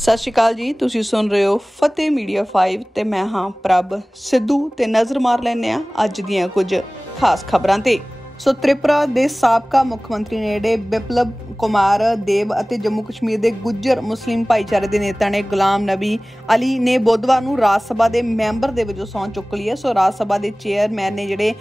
ਸਤਿ ਸ਼੍ਰੀ ਅਕਾਲ ਜੀ, ਤੁਸੀਂ ਸੁਣ ਰਹੇ ਹੋ ਫਤਿਹ ਮੀਡੀਆ 5 ਤੇ ਮੈਂ ਹਾਂ ਪ੍ਰਭ ਸਿੱਧੂ ਤੇ ਨਜ਼ਰ ਮਾਰ ਲੈਨੇ ਆ ਅੱਜ ਦੀਆਂ ਕੁਝ ਖਾਸ ਖਬਰਾਂ ਤੇ। ਸੋ ਤ੍ਰਿਪੁਰਾ ਦੇ ਸਾਬਕਾ ਮੁੱਖ ਮੰਤਰੀ ਨੇ ਜਿਹੜੇ ਬਿਪਲਬ ਕੁਮਾਰ ਦੇਵ ਅਤੇ ਜੰਮੂ ਕਸ਼ਮੀਰ ਦੇ ਗੁੱਜਰ ਮੁਸਲਿਮ ਭਾਈਚਾਰੇ ਦੇ ਨੇਤਾ ਨੇ ਗੁਲਾਮ ਨਬੀ ਅਲੀ ਨੇ ਬੁੱਧਵਾਰ ਨੂੰ ਰਾਜ ਸਭਾ ਦੇ ਮੈਂਬਰ ਦੇ ਵਜੋਂ ਸਹੁੰ ਚੁੱਕ ਲਈ ਹੈ। ਸੋ ਰਾਜ ਸਭਾ ਦੇ ਚੇਅਰਮੈਨ ਨੇ ਜਿਹੜੇ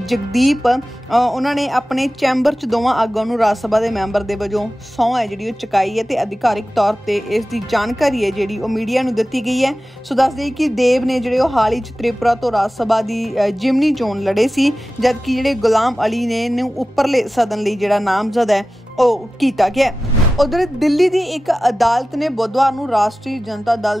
ਜਗਦੀਪ ਉਹਨਾਂ ਨੇ ਆਪਣੇ ਚੈਂਬਰ 'ਚ ਦੋਵਾਂ ਆਗੂਆਂ ਨੂੰ ਰਾਜ ਸਭਾ ਦੇ ਮੈਂਬਰ ਦੇ ਵਜੋਂ ਸਹੁੰ ਹੈ ਜਿਹੜੀ ਉਹ ਚੁਕਾਈ ਹੈ ਤੇ ਅਧਿਕਾਰਿਕ ਤੌਰ ਤੇ ਇਸ ਦੀ ਜਾਣਕਾਰੀ ਹੈ ਜਿਹੜੀ ਉਹ ਮੀਡੀਆ ਨੂੰ ਦਿੱਤੀ ਗਈ ਹੈ। ਸੋ ਦੱਸ ਦੇਈ ਕਿ ਦੇਵ ਨੇ ਜਿਹੜੇ ਉਹ ਹਾਲ ਹੀ 'ਚ ਤ੍ਰਿਪੁਰਾ ਤੋਂ ਰਾਜ ਸਭਾ ਦੀ ਜਿਮਨੀ ਚੋਣ ਲੜੇ ਸੀ, ਜਦਕਿ ਜਿਹੜੇ ਗੁਲਾਮ ਅਲੀ ਨੇ ਨੂੰ ਉੱਪਰਲੇ ਸਦਨ ਲਈ ਜਿਹੜਾ ਨਾਮਜ਼ਦ ਹੈ ਉਹ ਕੀਤਾ ਗਿਆ। ਉਧਰ ਦਿੱਲੀ ਦੀ ਇੱਕ ਅਦਾਲਤ ਨੇ ਬੁੱਧਵਾਰ ਨੂੰ ਰਾਸ਼ਟਰੀ ਜਨਤਾ ਦਲ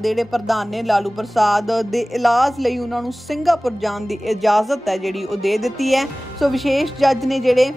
ਦੇ ਜਿਹੜੇ ਪ੍ਰਧਾਨ ਨੇ ਲਾਲੂ ਪ੍ਰਸਾਦ ਦੇ ਇਲਾਜ ਲਈ ਉਹਨਾਂ ਨੂੰ ਸਿੰਗਾਪੁਰ ਜਾਣ ਦੀ ਇਜਾਜ਼ਤ ਹੈ, ਜਿਹੜੀ ਉਹ ਦੇ ਦਿੱਤੀ ਹੈ। ਸੋ ਵਿਸ਼ੇਸ਼ ਜੱਜ ਨੇ ਜਿਹੜੇ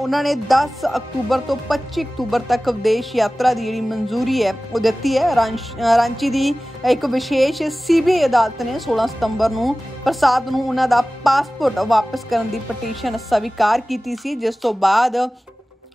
ਉਹਨਾਂ ਨੇ 10 ਅਕਤੂਬਰ ਤੋਂ 25 ਅਕਤੂਬਰ ਤੱਕ ਵਿਦੇਸ਼ ਯਾਤਰਾ ਦੀ ਜਿਹੜੀ ਮਨਜ਼ੂਰੀ ਹੈ, ਉਹ ਦਿੱਤੀ ਹੈ। ਰਾਂਚੀ ਦੀ ਇੱਕ ਵਿਸ਼ੇਸ਼ ਸੀਬੀਆਈ ਅਦਾਲਤ ਨੇ 16 ਸਤੰਬਰ ਨੂੰ ਪ੍ਰਸਾਦ ਨੂੰ ਉਹਨਾਂ ਦਾ ਪਾਸਪੋਰਟ ਵਾਪਸ ਕਰਨ ਦੀ ਪਟੀਸ਼ਨ ਸਵੀਕਾਰ ਕੀਤੀ ਸੀ, ਜਿਸ ਤੋਂ ਬਾਅਦ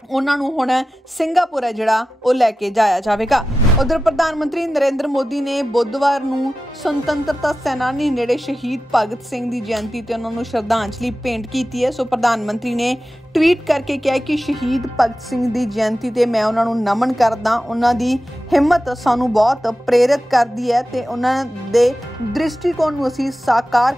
ਉਹਨਾਂ ਨੂੰ ਹੁਣ ਸਿੰਗਾਪੁਰ ਹੈ ਜਿਹੜਾ ਉਹ ਲੈ ਕੇ ਜਾਇਆ ਜਾਵੇਗਾ। ਉਧਰ ਪ੍ਰਧਾਨ ਮੰਤਰੀ ਨਰਿੰਦਰ ਮੋਦੀ ਨੇ ਬੁੱਧਵਾਰ ਨੂੰ ਸੁਤੰਤਰਤਾ ਸੈਨਾਨੀ ਨੇੜੇ ਸ਼ਹੀਦ ਭਗਤ ਸਿੰਘ ਦੀ ਜਯੰਤੀ ਤੇ ਉਹਨਾਂ ਨੂੰ ਸ਼ਰਧਾਂਜਲੀ ਭੇਂਟ ਕੀਤੀ ਹੈ। ਸੋ ਪ੍ਰਧਾਨ ਮੰਤਰੀ ਨੇ ਟਵੀਟ ਕਰਕੇ ਕਿਹਾ ਕਿ ਸ਼ਹੀਦ ਭਗਤ ਸਿੰਘ ਦੀ ਜਯੰਤੀ ਤੇ ਮੈਂ ਉਹਨਾਂ ਨੂੰ ਨਮਨ ਕਰਦਾ, ਉਹਨਾਂ ਦੀ ਹਿੰਮਤ ਸਾਨੂੰ ਬਹੁਤ ਪ੍ਰੇਰਿਤ ਕਰਦੀ ਹੈ ਤੇ ਉਹਨਾਂ ਦੇ ਦ੍ਰਿਸ਼ਟੀਕੋਣ ਨੂੰ ਅਸੀਂ ਸਾਕਾਰ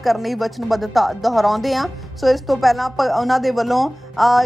ਕਰਨ ਲਈ ਵਚਨਬੱਧਤਾ ਦੁਹਰਾਉਂਦੇ ਹਾਂ। ਸੋ ਇਸ ਤੋਂ ਪਹਿਲਾਂ ਉਹਨਾਂ ਦੇ ਵੱਲੋਂ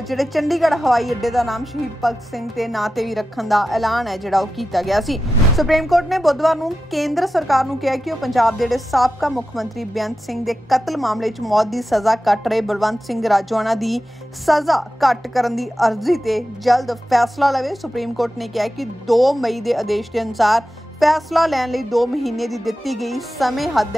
ਜਿਹੜੇ ਚੰਡੀਗੜ੍ਹ ਹਵਾਈ ਅੱਡੇ ਦਾ ਨਾਮ ਸ਼ਹੀਦ ਭਗਤ ਸਿੰਘ ਤੇ ਨਾਂ ਤੇ ਵੀ ਰੱਖਣ ਦਾ ਐਲਾਨ ਹੈ, ਜਿਹੜਾ ਉਹ ਕੀਤਾ ਗਿਆ ਸੀ। ਸੁਪਰੀਮ ਕੋਰਟ ਨੇ ਬੁੱਧਵਾਰ ਨੂੰ ਕੇਂਦਰ ਸਰਕਾਰ ਨੂੰ ਕਿਹਾ ਕਿ ਉਹ ਪੰਜਾਬ ਦੇ ਜਿਹੜੇ ਸਾਬਕਾ ਮੁੱਖ ਮੰਤਰੀ ਬੇਅੰਤ ਸਿੰਘ ਦੇ ਕਤਲ ਮਾਮਲੇ 'ਚ ਮੌਤ ਦੀ ਸਜ਼ਾ ਕੱਟ ਰਹੇ ਬਲਵੰਤ ਸਿੰਘ ਰਾਜਵਾਨਾ ਦੀ ਸਜ਼ਾ ਘੱਟ ਕਰਨ ਦੀ ਅਰਜ਼ੀ ਤੇ ਜਲਦ ਫੈਸਲਾ ਲਵੇ। ਸੁਪਰੀਮ ਕੋਰਟ ਨੇ ਕਿਹਾ ਕਿ 2 ਮਈ ਦੇ ਆਦੇਸ਼ ਦੇ ਅਨੁਸਾਰ ਫੈਸਲਾ ਲੈਣ ਲਈ 2 ਮਹੀਨੇ ਦੀ ਦਿੱਤੀ ਗਈ ਸਮੇਂ ਹੱਦ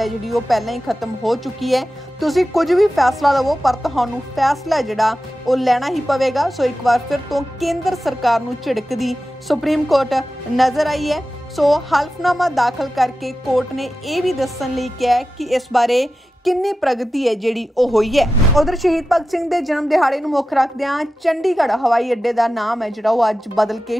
ਹੈ ਜਿਹੜੀ ਉਹ ਪਹਿਲਾਂ ਹੀ ਖਤਮ ਹੋ ਚੁੱਕੀ ਹੈ। ਤੁਸੀਂ ਕੁਝ ਵੀ ਫੈਸਲਾ ਲਵੋ, ਪਰ ਤੁਹਾਨੂੰ ਫੈਸਲਾ ਜਿਹੜਾ ਉਹ ਲੈਣਾ ਹੀ ਪਵੇਗਾ। ਸੋ ਇੱਕ ਵਾਰ ਫਿਰ ਤੋਂ ਕੇਂਦਰ ਸਰਕਾਰ ਨੂੰ ਝਿੜਕਦੀ ਸੁਪਰੀਮ ਕੋਰਟ ਨਜ਼ਰ ਆਈ ਹੈ। ਸੋ ਹਲਫਨਾਮਾ ਦਾਖਲ ਕਰਕੇ ਕੋਰਟ ਨੇ ਇਹ ਵੀ ਦੱਸਣ ਲਈ ਕਿਹਾ ਕਿ ਇਸ ਬਾਰੇ ਕਿੰਨੀ ਪ੍ਰਗਤੀ ਹੈ ਜਿਹੜੀ ਉਹ ਹੋਈ ਹੈ? ਉਧਰ ਸ਼ਹੀਦ ਭਗਤ ਸਿੰਘ ਦੇ ਜਨਮ ਦਿਹਾੜੇ ਨੂੰ ਮੁੱਖ ਰੱਖਦਿਆਂ ਚੰਡੀਗੜ੍ਹ ਹਵਾਈ ਅੱਡੇ ਦਾ ਨਾਮ ਹੈ ਜਿਹੜਾ ਉਹ ਅੱਜ ਬਦਲ ਕੇ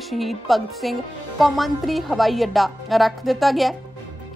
ਸ਼ਹੀਦ ਭਗਤ ਸਿੰਘ ਕੌਮਾਂਤਰੀ ਹਵਾਈ ਅੱਡਾ ਰੱਖ ਦਿੱਤਾ ਗਿਆ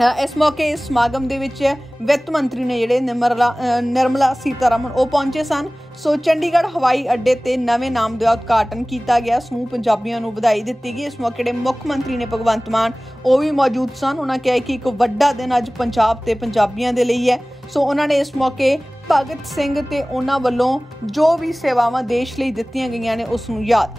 ਇਸ ਮੌਕੇ ਇਸ ਸਮਾਗਮ ਦੇ ਵਿੱਚ ਵਿੱਤ ਮੰਤਰੀ ਨੇ ਜਿਹੜੇ ਨਿਰਮਲਾ ਨਿਰਮਲਾ ਸੀਤਾਰਮਨ ਉਹ ਪਹੁੰਚੇ ਸਨ। ਸੋ ਚੰਡੀਗੜ੍ਹ ਹਵਾਈ ਅੱਡੇ ਤੇ ਨਵੇਂ ਨਾਮ ਦਾ ਉਦਘਾਟਨ ਕੀਤਾ ਗਿਆ। ਸਮੂਹ ਪੰਜਾਬੀਆਂ ਨੂੰ ਵਧਾਈ ਦਿੱਤੀ ਗਈ। ਇਸ ਮੌਕੇ ਦੇ ਮੁੱਖ ਮੰਤਰੀ ਨੇ ਭਗਵੰਤ ਮਾਨ, ਉਹ ਵੀ ਮੌਜੂਦ ਸਨ। ਉਹਨਾਂ ਕਿਹਾ ਕਿ ਇੱਕ ਵੱਡਾ ਦਿਨ ਅੱਜ ਪੰਜਾਬ ਤੇ ਪੰਜਾਬੀਆਂ ਦੇ ਲਈ ਹੈ। ਸੋ ਉਹਨਾਂ ਨੇ ਇਸ ਮੌਕੇ ਭਗਤ ਸਿੰਘ ਤੇ ਉਹਨਾਂ ਵੱਲੋਂ ਜੋ ਵੀ ਸੇਵਾਵਾਂ ਦੇਸ਼ ਲਈ ਦਿੱਤੀਆਂ ਗਈਆਂ ਨੇ, ਉਸ ਨੂੰ ਯਾਦ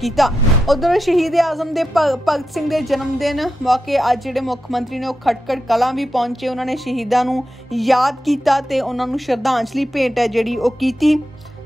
ਕੀਤਾ। ਉਧਰ ਸ਼ਹੀਦ ਆਜ਼ਮ ਦੇ ਭਗਤ ਸਿੰਘ ਦੇ ਜਨਮ ਦਿਨ ਮੌਕੇ ਅੱਜ ਜਿਹੜੇ ਮੁੱਖ ਮੰਤਰੀ ਨੇ ਉਹ ਖਟਕੜ ਕਲਾਂ ਵੀ ਪਹੁੰਚੇ। ਉਹਨਾਂ ਨੇ ਸ਼ਹੀਦਾਂ ਨੂੰ ਯਾਦ ਕੀਤਾ ਤੇ ਉਹਨਾਂ ਨੂੰ ਸ਼ਰਧਾਂਜਲੀ ਭੇਟ ਹੈ ਜਿਹੜੀ ਉਹ ਕੀਤੀ।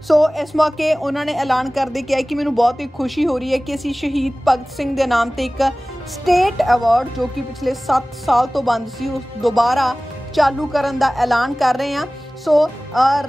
ਸੋ ਇਸ ਮੌਕੇ ਉਹਨਾਂ ਨੇ ਐਲਾਨ ਕਰਦੇ ਕਿਹਾ ਕਿ ਮੈਨੂੰ ਬਹੁਤ ਹੀ ਖੁਸ਼ੀ ਹੋ ਰਹੀ ਹੈ ਕਿ ਅਸੀਂ ਸ਼ਹੀਦ ਭਗਤ ਸਿੰਘ ਦੇ ਨਾਮ ਤੇ ਇੱਕ ਸਟੇਟ ਅਵਾਰਡ ਜੋ ਕਿ ਪਿਛਲੇ 7 ਸਾਲ ਤੋਂ ਬੰਦ ਸੀ, ਉਸ ਦੁਬਾਰਾ ਚਾਲੂ ਕਰਨ ਦਾ ਐਲਾਨ ਕਰ ਰਹੇ ਹਾਂ ਸੋ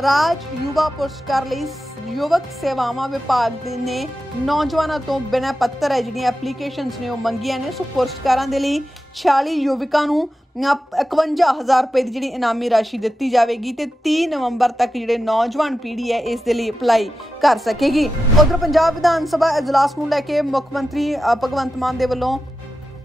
ਰਾਜ ਯੁਵਾ ਪੁਰਸਕਾਰ ਲਈ ਯੁਵਕ ਸੇਵਾਵਾਂ ਵਿਭਾਗ ਦੇ ਨੇ ਨੌਜਵਾਨਾਂ ਤੋਂ ਬਿਨਾਂ ਪੱਤਰ ਹੈ ਜਿਹੜੀਆਂ ਐਪਲੀਕੇਸ਼ਨਸ ਨੇ ਉਹ ਮੰਗੀਆਂ ਨੇ ਸੋ ਪੁਰਸਕਾਰਾਂ ਦੇ ਲਈ 46 ਯੁਵਕਾਂ ਨੂੰ 51000 ਰੁਪਏ ਦੀ ਜਿਹੜੀ ਇਨਾਮੀ ਰਾਸ਼ੀ ਦਿੱਤੀ ਜਾਵੇਗੀ ਤੇ 30 ਨਵੰਬਰ ਤੱਕ ਜਿਹੜੇ ਨੌਜਵਾਨ ਪੀੜ੍ਹੀ ਹੈ ਇਸ ਦੇ ਲਈ ਅਪਲਾਈ ਕਰ ਸਕੇਗੀ ਉਧਰ ਪੰਜਾਬ ਵਿਧਾਨ ਸਭਾ اجلاس ਨੂੰ ਲੈ ਕੇ ਮੁੱਖ ਮੰਤਰੀ ਭਗਵੰਤ ਮਾਨ ਦੇ ਵੱਲੋਂ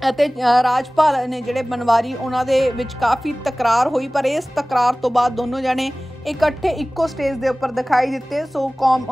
ਅਤੇ ਰਾਜਪਾਲ ਨੇ ਜਿਹੜੇ ਬਨਵਾਰੀ ਉਹਨਾਂ ਦੇ ਵਿੱਚ ਕਾਫੀ ਤਕਰਾਰ ਹੋਈ, ਪਰ ਇਸ ਤਕਰਾਰ ਤੋਂ ਬਾਅਦ ਦੋਨੋਂ ਜਣੇ ਇਕੱਠੇ ਇੱਕੋ ਸਟੇਜ ਦੇ ਉੱਪਰ ਦਿਖਾਈ ਦਿੱਤੇ। ਸੋ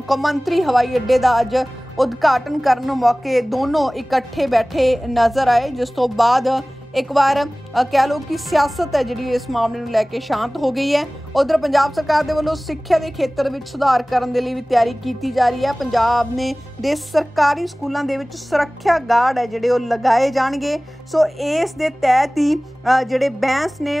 ਕੌਮਾਂਤਰੀ ਹਵਾਈ ਅੱਡੇ ਦਾ ਅੱਜ ਉਦਘਾਟਨ ਕਰਨ ਮੌਕੇ ਦੋਨੋਂ ਇਕੱਠੇ ਬੈਠੇ ਨਜ਼ਰ ਆਏ, ਜਿਸ ਤੋਂ ਬਾਅਦ ਇੱਕ ਵਾਰ ਕਹਿ ਲਓ ਕਿ ਸਿਆਸਤ ਹੈ ਜਿਹੜੀ ਇਸ ਮਾਮਲੇ ਨੂੰ ਲੈ ਕੇ ਸ਼ਾਂਤ ਹੋ ਗਈ ਹੈ। ਉਧਰ ਪੰਜਾਬ ਸਰਕਾਰ ਦੇ ਵੱਲੋਂ ਸਿੱਖਿਆ ਦੇ ਖੇਤਰ ਵਿੱਚ ਸੁਧਾਰ ਕਰਨ ਦੇ ਲਈ ਵੀ ਤਿਆਰੀ ਕੀਤੀ ਜਾ ਰਹੀ ਹੈ। ਪੰਜਾਬ ਨੇ ਦੇ ਸਰਕਾਰੀ ਸਕੂਲਾਂ ਦੇ ਵਿੱਚ ਸੁਰੱਖਿਆ ਗਾਰਡ ਹੈ ਜਿਹੜੇ ਉਹ ਲਗਾਏ ਜਾਣਗੇ। ਸੋ ਇਸ ਦੇ ਤਹਿਤ ਹੀ ਜਿਹੜੇ ਬੈਂਸ ਨੇ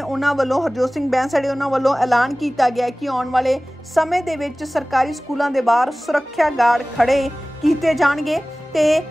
ਉਹਨਾਂ ਵੱਲੋਂ, ਹਰਜੋਤ ਸਿੰਘ ਬੈਂਸ ਜਿਹੜੇ ਉਹਨਾਂ ਵੱਲੋਂ ਐਲਾਨ ਕੀਤਾ ਗਿਆ ਕਿ ਆਉਣ ਵਾਲੇ ਸਮੇਂ ਦੇ ਵਿੱਚ ਸਰਕਾਰੀ ਸਕੂਲਾਂ ਦੇ ਬਾਹਰ ਸੁਰੱਖਿਆ ਗਾਰਡ ਖੜੇ ਕੀਤੇ ਜਾਣਗੇ। ਤੇ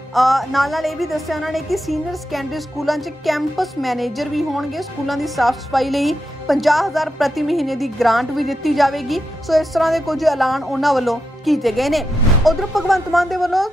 ਨਾਲ ਨਾਲ ਇਹ ਵੀ ਦੱਸਿਆ ਉਹਨਾਂ ਨੇ ਕਿ ਸੀਨੀਅਰ ਸੈਕੰਡਰੀ ਸਕੂਲਾਂ 'ਚ ਕੈਂਪਸ ਮੈਨੇਜਰ ਵੀ ਹੋਣਗੇ, ਸਕੂਲਾਂ ਦੀ ਸਾਫ਼ ਸਫ਼ਾਈ ਲਈ। 50000 ਪ੍ਰਤੀ ਮਹੀਨੇ ਦੀ ਗ੍ਰਾਂਟ ਵੀ ਦਿੱਤੀ ਜਾਵੇਗੀ। ਸੋ ਇਸ ਤਰ੍ਹਾਂ ਦੇ ਕੁਝ ਐਲਾਨ ਉਹਨਾਂ ਵੱਲੋਂ ਕੀਤੇ ਗਏ ਨੇ। ਉਧਰ ਭਗਵੰਤ ਮਾਨ ਦੇ ਵੱਲੋਂ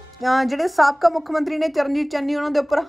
ਜਿਹੜੇ ਸਾਬਕਾ ਮੁੱਖ ਮੰਤਰੀ ਨੇ ਚਰਨਜੀਤ ਚੰਨੀ, ਉਹਨਾਂ ਦੇ ਉੱਪਰ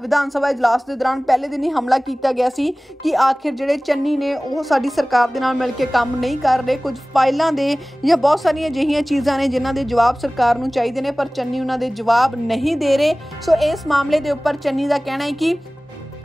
ਵਿਧਾਨ ਸਭਾ ਇਜਲਾਸ ਦੇ ਦੌਰਾਨ ਪਹਿਲੇ ਦਿਨ ਹੀ ਹਮਲਾ ਕੀਤਾ ਗਿਆ ਸੀ ਕਿ ਆਖਿਰ ਜਿਹੜੇ ਚੰਨੀ ਨੇ, ਉਹ ਸਾਡੀ ਸਰਕਾਰ ਦੇ ਨਾਲ ਮਿਲ ਕੇ ਕੰਮ ਨਹੀਂ ਕਰ ਰਹੇ। ਕੁਝ ਫਾਈਲਾਂ ਦੇ ਜਾਂ ਬਹੁਤ ਸਾਰੀਆਂ ਅਜਿਹੀਆਂ ਚੀਜ਼ਾਂ ਨੇ ਜਿਨ੍ਹਾਂ ਦੇ ਜਵਾਬ ਸਰਕਾਰ ਨੂੰ ਚਾਹੀਦੇ ਨੇ, ਪਰ ਚੰਨੀ ਉਹਨਾਂ ਦੇ ਜਵਾਬ ਨਹੀਂ ਦੇ ਰਹੇ। ਸੋ ਇਸ ਮਾਮਲੇ ਦੇ ਉੱਪਰ ਚੰਨੀ ਦਾ ਕਹਿਣਾ ਹੈ ਕਿ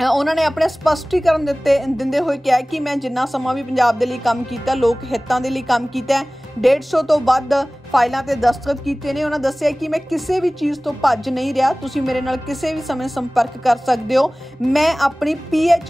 ਉਹਨਾਂ ਨੇ ਆਪਣੇ ਸਪਸ਼ਟੀਕਰਨ ਦਿੱਤੇ, ਦਿੰਦੇ ਹੋਏ ਕਿਹਾ ਕਿ ਮੈਂ ਜਿੰਨਾ ਸਮਾਂ ਵੀ ਪੰਜਾਬ ਦੇ ਲਈ ਕੰਮ ਕੀਤਾ, ਲੋਕ ਹਿੱਤਾਂ ਦੇ ਲਈ ਕੰਮ ਕੀਤਾ ਹੈ 150 ਤੋਂ ਵੱਧ ਫਾਈਲਾਂ ਤੇ ਦਸਤਖਤ ਕੀਤੇ ਨੇ, ਉਹਨਾਂ ਦੱਸਿਆ ਕਿ ਮੈਂ ਕਿਸੇ ਵੀ ਚੀਜ਼ ਤੋਂ ਭੱਜ ਨਹੀਂ ਰਿਹਾ, ਤੁਸੀਂ ਮੇਰੇ ਨਾਲ ਕਿਸੇ ਵੀ ਸਮੇਂ ਸੰਪਰਕ ਕਰ ਸਕਦੇ ਹੋ। ਮੈਂ ਆਪਣੀ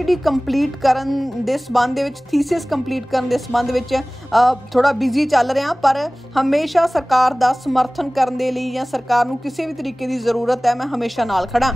ਡੀ ਕੰਪਲੀਟ ਕਰਨ ਦੇ ਸਬੰਧ ਦੇ ਵਿੱਚ ਥੀਸਿਸ ਕੰਪਲੀਟ ਕਰਨ ਦੇ ਸਬੰਧ ਵਿੱਚ ਥੋੜਾ ਬਿਜ਼ੀ ਚੱਲ ਰਿਹਾ, ਪਰ ਹਮੇਸ਼ਾ ਸਰਕਾਰ ਦਾ ਸਮਰਥਨ ਕਰਨ ਦੇ ਲਈ ਜਾਂ ਸਰਕਾਰ ਨੂੰ ਕਿਸੇ ਵੀ ਤਰੀਕੇ ਦੀ ਜ਼ਰੂਰਤ ਹੈ, ਮੈਂ ਹਮੇਸ਼ਾ ਨਾਲ ਖੜਾ